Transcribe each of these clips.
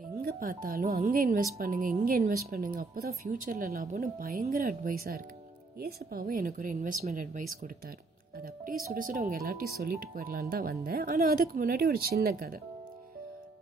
இப்போ எங்கே பார்த்தாலும் அங்கே இன்வெஸ்ட் பண்ணுங்கள் இங்கே இன்வெஸ்ட் பண்ணுங்கள் அப்போ தான் ஃப்யூச்சரில் லாபம்னு பயங்கர அட்வைஸாக இருக்குது ஏசப்பாவும் எனக்கு ஒரு இன்வெஸ்ட்மெண்ட் அட்வைஸ் கொடுத்தாரு. அது அப்படியே சுட சுட அவங்க எல்லாத்தையும் சொல்லிட்டு போயிடலான்னு தான் வந்தேன். ஆனால் அதுக்கு முன்னாடி ஒரு சின்ன கதை.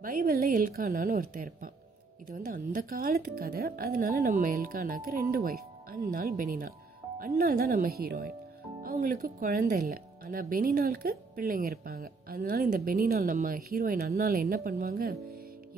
பைபிளில் எல்கானான்னு ஒருத்தர் இருப்பான். இது வந்து அந்த காலத்து கதை. அதனால நம்ம எல்கானாக்கு ரெண்டு ஒய்ஃப் அன்னாள் பெனினால். அன்னாள் தான் நம்ம ஹீரோயின் அவங்களுக்கு குழந்தை இல்லை. ஆனால் பெனினாளுக்கு பிள்ளைங்க இருப்பாங்க. அதனால இந்த பெனினால் நம்ம ஹீரோயின் அண்ணால் என்ன பண்ணுவாங்க?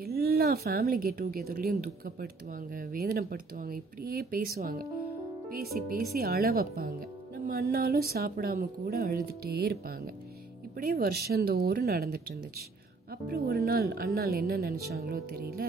எல்லா ஃபேமிலி கெட் டுகெதர்லேயும் துக்கப்படுத்துவாங்க வேதனைப்படுத்துவாங்க இப்படியே பேசுவாங்க. பேசி பேசி அழ வைப்பாங்க நம்ம அண்ணாலும் சாப்பிடாம கூட அழுதுகிட்டே இருப்பாங்க. இப்படியே வருஷந்தோறும் நடந்துட்டு இருந்துச்சு அப்புறம் ஒரு நாள் அண்ணால் என்ன நினச்சாங்களோ தெரியல.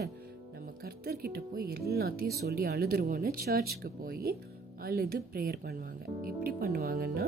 நம்ம கர்த்தர்கிட்ட போய் எல்லாத்தையும் சொல்லி அழுதுருவோன்னு சர்ச்சுக்கு போய் அழுது ப்ரேயர் பண்ணுவாங்க. எப்படி பண்ணுவாங்கன்னா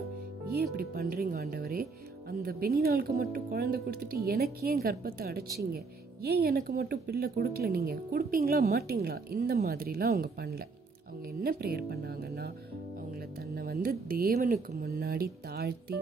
ஏன் இப்படி பண்ணுறீங்க ஆண்டவரே? அந்த பெனினாளுக்கு மட்டும் குழந்தை கொடுத்துட்டு எனக்கு ஏன் கர்ப்பத்தை அடைச்சிங்க? ஏன் எனக்கு மட்டும் பிள்ளை கொடுக்கல நீங்கள் கொடுப்பீங்களா மாட்டிங்களா? இந்த மாதிரிலாம் அவங்க பண்ணல. அவங்க என்ன ப்ரேயர் பண்ணாங்கன்னா அவங்கள தன்னை வந்து தேவனுக்கு முன்னாடி தாழ்த்தி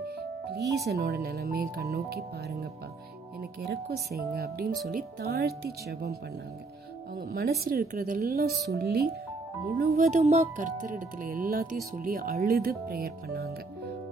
ப்ளீஸ் என்னோட நிலைமையை கண்ணோக்கி பாருங்கப்பா. எனக்கு இறக்கம் செய்யுங்க அப்படின்னு சொல்லி தாழ்த்தி ஜெபம் பண்ணாங்க. அவங்க மனசில் இருக்கிறதெல்லாம் சொல்லி முழுவதுமாக கர்த்தரிடத்துல எல்லாத்தையும் சொல்லி அழுது ப்ரேயர் பண்ணாங்க.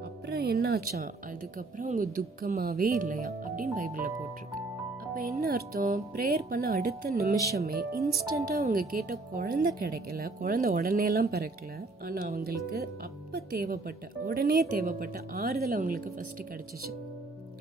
அப்புறம் என்னாச்சா அதுக்கப்புறம் அவங்க துக்கமாகவே இல்லையா? அப்படின்னு பைபிளில் போட்டிருக்கு. அப்போ என்ன அர்த்தம்? ப்ரேயர் பண்ண அடுத்த நிமிஷமே இன்ஸ்டண்ட்டாக அவங்க கேட்ட குழந்தை கிடைக்கல. குழந்தை உடனேலாம் பிறக்கல. ஆனால் அவங்களுக்கு அப்போ தேவைப்பட்ட உடனே தேவைப்பட்ட ஆறுதல் அவங்களுக்கு ஃபஸ்ட்டு கிடச்சிச்சு.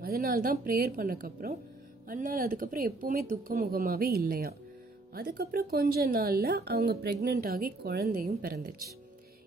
அதனால தான் ப்ரேயர் பண்ணக்கப்புறம் அன்னால் அதுக்கப்புறம் எப்போவுமே துக்க முகமாகவே இல்லையா அதுக்கப்புறம் கொஞ்ச நாளில் அவங்க ப்ரெக்னென்ட் ஆகி குழந்தையும் பிறந்துச்சு.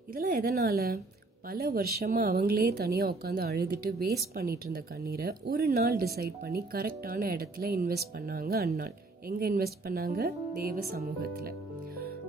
இதெல்லாம் எதனால்? பல வருஷமாக அவங்களே தனியாக உட்காந்து அழுதுட்டு வேஸ்ட் பண்ணிட்டு இருந்த கண்ணீரை ஒரு நாள் டிசைட் பண்ணி கரெக்டான இடத்துல இன்வெஸ்ட் பண்ணாங்க அன்னாள். எங்கே இன்வெஸ்ட் பண்ணாங்க? தேவ சமூகத்தில்.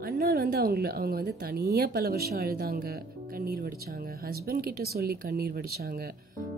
அன்னாள் வந்து அவங்கள அவங்க வந்து தனியாக பல வருஷம் அழுதாங்க. கண்ணீர் வடித்தாங்க ஹஸ்பண்ட் கிட்ட சொல்லி கண்ணீர் வடித்தாங்க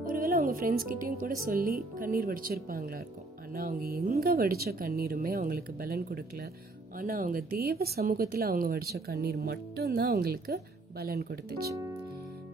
ஒருவேளை அவங்க ஃப்ரெண்ட்ஸ் கிட்டேயும் கூட சொல்லி கண்ணீர் வடிச்சிருப்பாங்களா இருக்கும். ஆனால் அவங்க எங்கே வடித்த கண்ணீருமே அவங்களுக்கு பலன் கொடுக்கல. ஆனால் அவங்க தேவ சமூகத்தில் அவங்க வடித்த கண்ணீர் மட்டும்தான் அவங்களுக்கு பலன் கொடுத்துச்சு.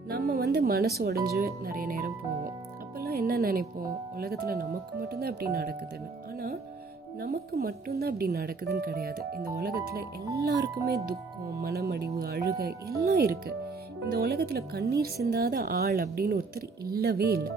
நம்ம வந்து மனசு உடைஞ்சு நிறைய நேரம் போவோம் அப்போல்லாம் என்ன நினைப்போம்? உலகத்தில் நமக்கு மட்டும்தான் இப்படி நடக்குதுன்னு. ஆனால் நமக்கு மட்டும்தான் இப்படி நடக்குதுன்னு கிடையாது. இந்த உலகத்தில் எல்லாருக்குமே துக்கம் மனமடிவு அழுகை எல்லாம் இருக்குது இந்த உலகத்தில் கண்ணீர் சிந்தாத ஆள் அப்படின்னு ஒருத்தர் இல்லவே இல்லை.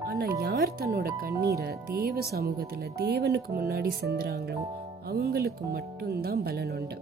ஆனால் யார் தன்னோட கண்ணீரை தேவ சமூகத்தில் தேவனுக்கு முன்னாடி சிந்துறாங்களோ அவங்களுக்கு மட்டும்தான் பலன் உண்டு.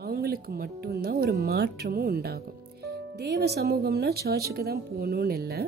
அவங்களுக்கு மட்டும்தான் ஒரு மாற்றமும் உண்டாகும். தேவ சமூகம்னா சர்ச்சுக்கு தான் போகணும்னு இல்லை.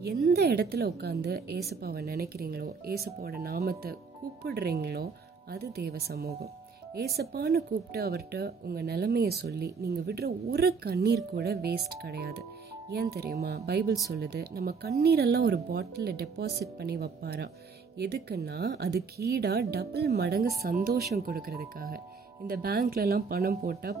எந்த இடத்துல உட்காந்து ஏசப்பாவை நினைக்கிறீங்களோ ஏசப்பாவோட நாமத்தை கூப்பிடுறீங்களோ அது தேவ சமூகம். ஏசப்பான்னு கூப்பிட்டு அவர்கிட்ட உங்கள் நிலைமையை சொல்லி நீங்கள் விடுற ஒரு கண்ணீர் கூட வேஸ்ட் கிடையாது. ஏன் தெரியுமா? பைபிள் சொல்லுது நம்ம கண்ணீரெல்லாம் ஒரு பாட்டிலில் டெபாசிட் பண்ணி வைப்பாராம். எதுக்குன்னா அது கீடாக டபுள் மடங்கு சந்தோஷம் கொடுக்கறதுக்காக. இந்த பேங்க்லலாம் பணம் போட்டால்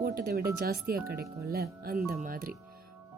போட்டதை விட ஜாஸ்தியாக கிடைக்கும்ல? அந்த மாதிரி.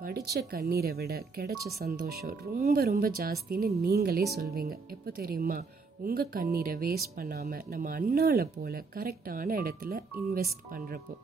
வடித்த கண்ணீரை விட கிடைச்ச சந்தோஷம் ரொம்ப ரொம்ப ஜாஸ்தின்னு நீங்களே சொல்வீங்க. எப்போ தெரியுமா? உங்கள் கண்ணீரை வேஸ்ட் பண்ணாமல் நம்ம அண்ணால போல் கரெக்டான இடத்துல இன்வெஸ்ட் பண்ணுறப்போ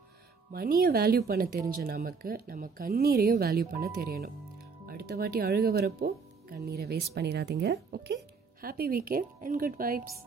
மணியை வேல்யூ பண்ண தெரிஞ்ச நமக்கு நம்ம கண்ணீரையும் வேல்யூ பண்ண தெரியணும். அடுத்த வாட்டி அழுக வரப்போ கண்ணீரை வேஸ்ட் பண்ணிடாதீங்க okay happy weekend and good vibes